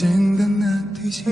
언젠간 났듯이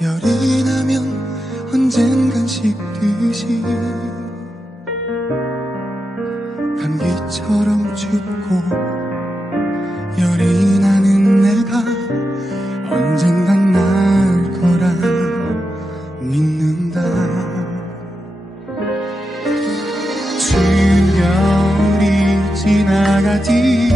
열이 나면 언젠간 식뛰지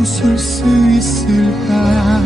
웃을 수 있을까?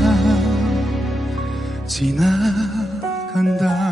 지나간다.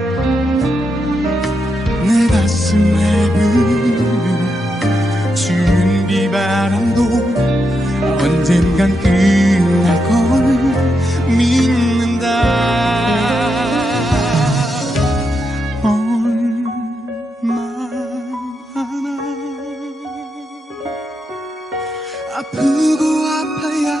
아프고 아파야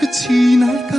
끝이 날까?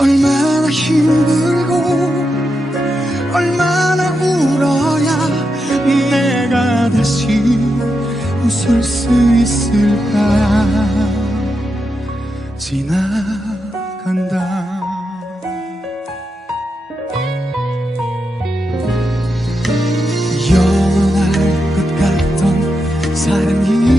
얼마나 힘들고 얼마나 울어야 내가 다시 웃을 수 있을까? 지나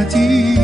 한마디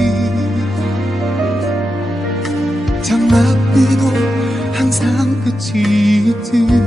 참 아프고 항상 끝이 든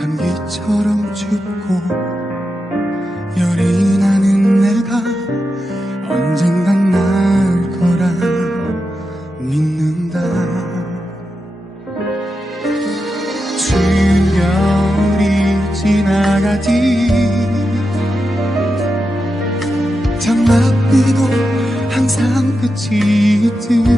감기처럼 춥고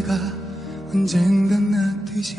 그대가 언젠간 낫듯이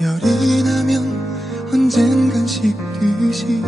열이 나면 언젠간 식듯이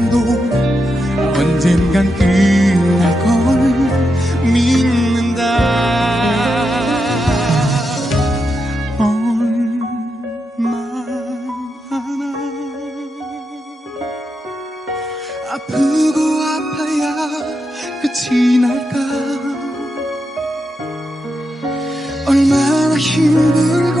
얼마나 힘들고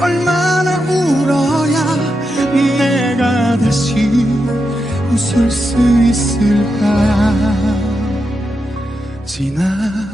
얼마나 울어야 내가 다시 웃을 수 있을까? 지나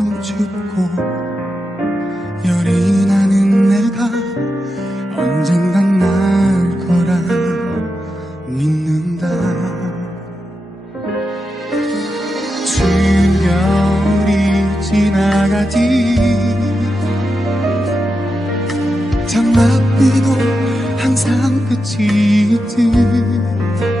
항상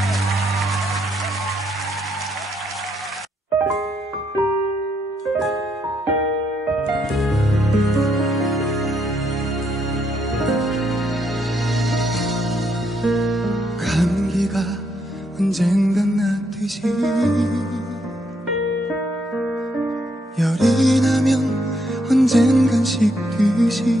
열이 나면 언젠간 식듯이.